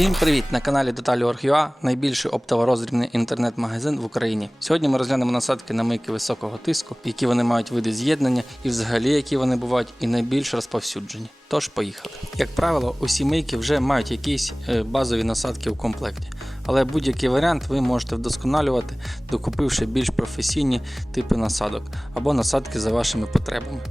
Всім привіт! На каналі Деталі.org.ua, найбільший оптово-роздрібний інтернет-магазин в Україні. Сьогодні ми розглянемо насадки на мийки високого тиску, які вони мають види з'єднання, і взагалі які вони бувають, і найбільш розповсюджені. Тож поїхали. Як правило, усі мийки вже мають якісь е, базові насадки в комплекті, але будь-який варіант ви можете вдосконалювати, докупивши більш професійні типи насадок або насадки за вашими потребами.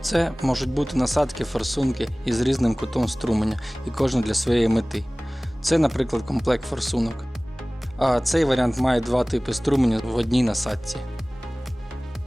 Це можуть бути насадки форсунки із різним кутом струменя і кожен для своєї мети. Це, наприклад, комплект форсунок. А цей варіант має два типи струменю в одній насадці.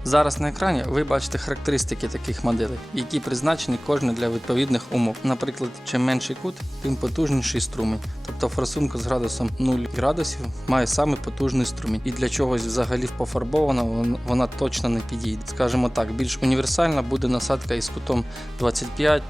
Зараз на екрані ви бачите характеристики таких моделей, які призначені кожне для відповідних умов. Наприклад, чим менший кут, тим потужніший струмень. Тобто форсунка з градусом 0 градусів має саме потужний струмень. І для чогось взагалі пофарбована вона точно не підійде. Скажімо так, більш універсальна буде насадка із кутом 25-40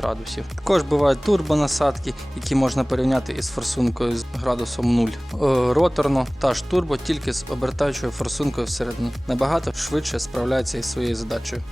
градусів. Також бувають турбонасадки, які можна порівняти із форсункою з градусом 0. Е, Роторно та ж турбо тільки з обертаючою форсункою всередині. Набагато швидше справляється із своєю задачею.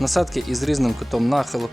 Насадки із різним кутом нахилу.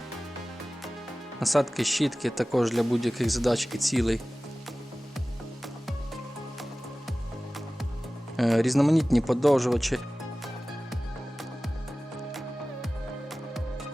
Насадки щітки також для будь-яких задач і цілей. Е, Різноманітні подовжувачі.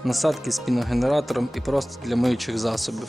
Насадки з піногенератором і просто для миючих засобів.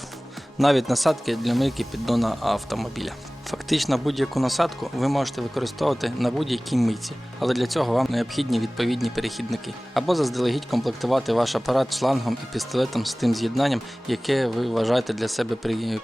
Навіть насадки для мийки піддона автомобіля. Фактично будь-яку насадку ви можете використовувати на будь-якій мийці, але для цього вам необхідні відповідні перехідники. Або заздалегідь комплектувати ваш апарат шлангом і пістолетом з тим з'єднанням, яке ви вважаєте для себе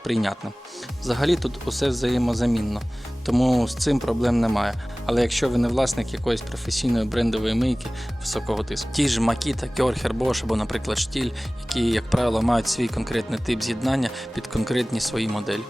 прийнятним. Взагалі тут усе взаємозамінно, тому з цим проблем немає. Але якщо ви не власник якоїсь професійної брендової мийки високого тиску, ті ж Makita, Körcher, Bosch або, наприклад, Штіль, які, як правило, мають свій конкретний тип з'єднання під конкретні свої моделі.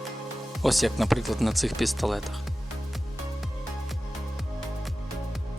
Ось як, наприклад, на цих пістолетах.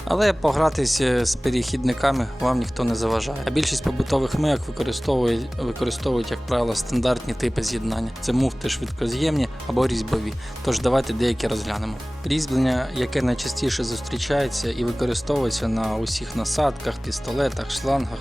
Але погратись е, з перехідниками вам ніхто не заважає. А більшість побутових мийок використовують, використовують, як правило, стандартні типи з'єднання. Це муфти швидкоз'ємні або різьбові. Тож давайте деякі розглянемо. Різьблення, яке найчастіше зустрічається і використовується на усіх насадках, пістолетах, шлангах,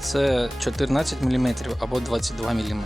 це 14 мм або 22 мм.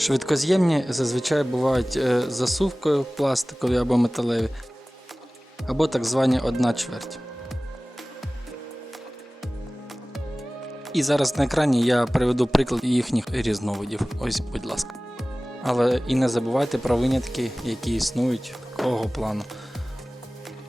Швидкоз'ємні зазвичай бувають е, засувкою пластикові або металеві, або так звані одна чверть. І зараз на екрані я приведу приклад їхніх різновидів. Ось, будь ласка. Але і не забувайте про винятки, які існують такого плану.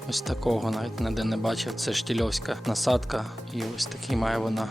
Ось такого навіть ніде не бачив. Це штільовська насадка, і ось такий має вона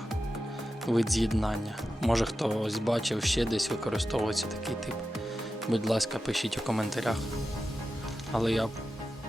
вид з'єднання. Може хтось бачив ще десь використовується такий тип. Будь ласка, пишіть у коментарях. Але я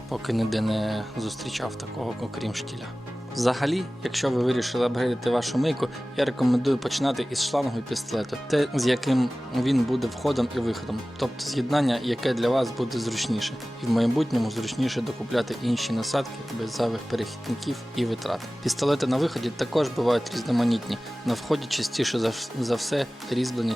поки ніде не зустрічав такого, окрім штіля. Взагалі, якщо ви вирішили апгрейдити вашу мийку, я рекомендую починати із шлангу і пістолету, те, з яким він буде входом і виходом, тобто з'єднання, яке для вас буде зручніше, і в майбутньому зручніше докупляти інші насадки без зайвих перехідників і витрат. Пістолети на виході також бувають різноманітні. На вході частіше за, все різьблення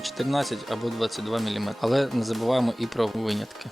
14 або 22 мм, але не забуваємо і про винятки.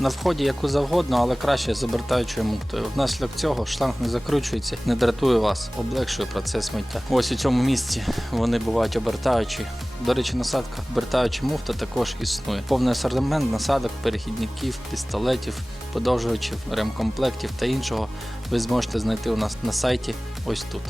На вході яку завгодно, але краще з обертаючою муфтою. Внаслідок цього шланг не закручується, не дратує вас, облегшує процес миття. Ось у цьому місці вони бувають обертаючі. До речі, насадка обертаюча муфта також існує. Повний асортимент насадок, перехідників, пістолетів, подовжувачів, ремкомплектів та іншого ви зможете знайти у нас на сайті ось тут.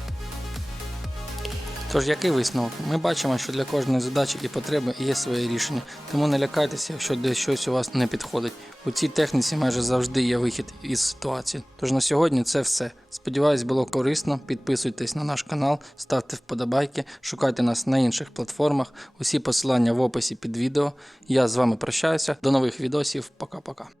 Тож який висновок? Ми бачимо, що для кожної задачі і потреби є своє рішення, тому не лякайтеся, якщо десь щось у вас не підходить. У цій техніці майже завжди є вихід із ситуації. Тож на сьогодні це все. Сподіваюсь, було корисно. Підписуйтесь на наш канал, ставте вподобайки, шукайте нас на інших платформах. Усі посилання в описі під відео. Я з вами прощаюся. До нових відосів. Пока-пока.